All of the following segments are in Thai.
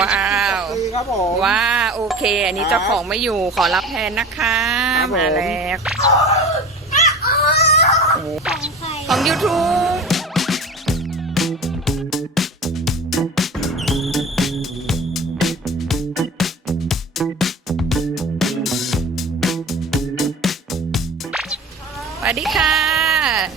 ว้าวดีครับผมว้าโอเค อันนี้เจ้าของไม่อยู่ขอรับแทนนะคะครับผมมาแล้วของใครของ YouTube สวัสดีค่ะ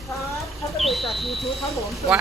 ครับ พัสดุจากยูทูบครับผมว้า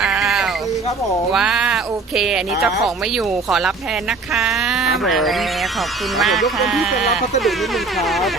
วดีครับผมว้าโอเค อันนี้เจ้าของไม่อยู่ขอรับแทนนะคะครับผม มาแล้วขอบคุณครัมาบกผมยกค่ะคนที่เป็นรับพัสดุนิดนึงครับ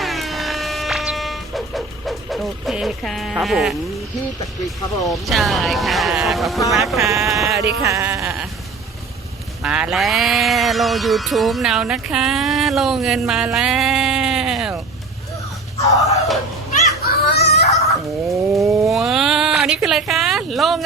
โอเคค่ะครับผมที่ตะกริดครับผมใช่ค่ะ ขอบคุณมากค่ะสวัสดีค่ะ มาแล้วโล YouTube เนานะคะ โลเงินมาแล้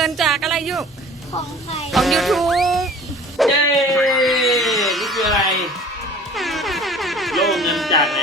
งินจากอะไรยุของใครของ YouTube เย้นี่คืออะไร โล่เงินจากไหน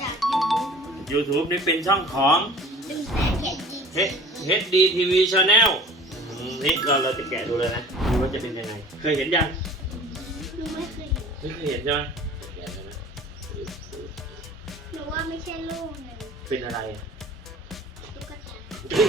จาก YouTube นี่เป็นช่องของดึงแสงเขียนจริง H- HD TV Channel อืมนี่เราเราจะแกะดูเลยนะดูว่าจะเป็นยังไง เคยเห็นยัง หนูไม่เคยเห็นไม่เคยเห็นใช่ไหมแกะเลยนะหนูว่าไม่ใช่ลูกหนึ่งเป็นอะไรตุ๊กตา เฮ้ย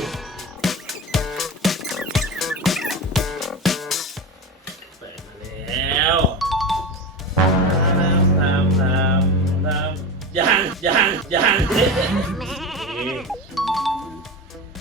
ยังยังยังนี่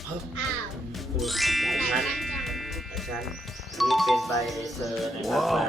อ้าวดูหลายหลายชั้นชั้นจังหลายชั้นนี่เป็นใบเซอร์นะครับว่า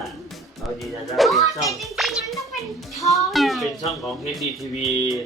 เรายืนยันว่าโอ้เป็นแต่ช่องจริงๆมันต้องเป็นทองเป็นช่องของ HD TV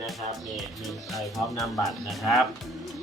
นะครับนี่มีใครพร้อมนำบัตรนะครับ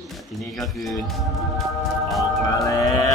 แต่ทีนี้ก็คือออกมาแล้ว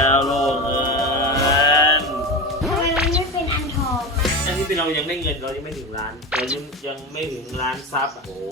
อะอันนี้เป็นเรายังได้เงินเรายังไม่ถึงล้านเรายังยังไม่ถึงล้านซับอะโอ้โห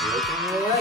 สวยจังเลย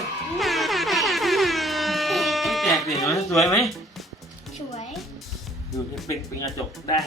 นี่แจกเปลี่ยนไหมสวยไหมสวยดูเป็นเป็นเป็นกระจกได้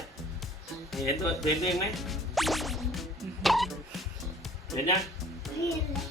เห็นตัวเห็นเองไหมเห็นยังเพียนแล้ว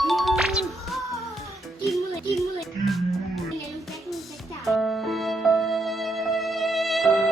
กี่หมื่นกี่หมื่นเนี่ยลุงแจ๊คลุงแจ๊คจ๋า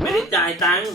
ไม่ได้จ่ายตังค์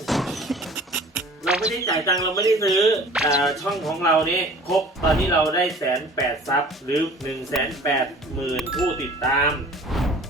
เราไม่ได้จ่ายตังค์เราไม่ได้ซื้ออ่าช่องของเรานี่ครบตอนนี้เราได้แสนแปดซับหรือหนึ่งแสนแปดหมื่นผู้ติดตาม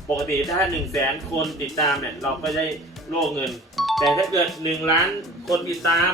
ปกติถ้า1นึ่งแสนคนติดตามเนี่ยเราก็ได้โล่เงิน แต่ถ้าเกิด 1 ล้านคนติดตาม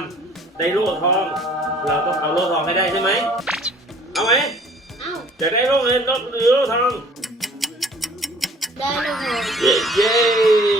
ได้โล่ทอง เราต้องเอาโล่ทองให้ได้ใช่ไหมเอาไหมเอ้าจะได้โล่เงินโล่หรือโล่ทองได้เลย เย้เย้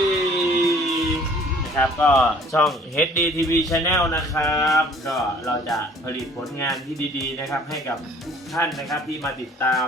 นะครับ ก็ช่อง HD TV Channel นะครับ ก็เราจะผลิตผลงานที่ดีๆนะครับ ให้กับทุกท่านนะครับที่มาติดตาม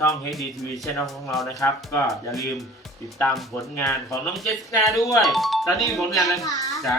ช่อง HD TV Channel ของเรานะครับ ก็อย่าลืมติดตามผลงานของน้องเจสสิก้าด้วย ตอนนี้มีผลงานอะไรจ๊ะ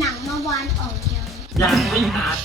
หนังเมื่อวานออกยังยังไม่ตัด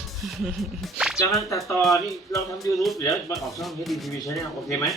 กำลังตัดต่อนี่เราทำ YouTube เดี๋ยวมาออกช่อง HD TV Channel โอเคไหม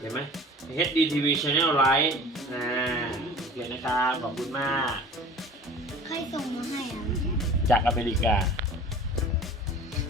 เห็นไหม HD TV Channel ไลฟ์อ่า โอเคนะครับ ขอบคุณมาก ใครส่งมาให้อะจากอเมริกา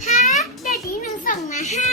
ฮะเด็กที่หนูส่งมาให้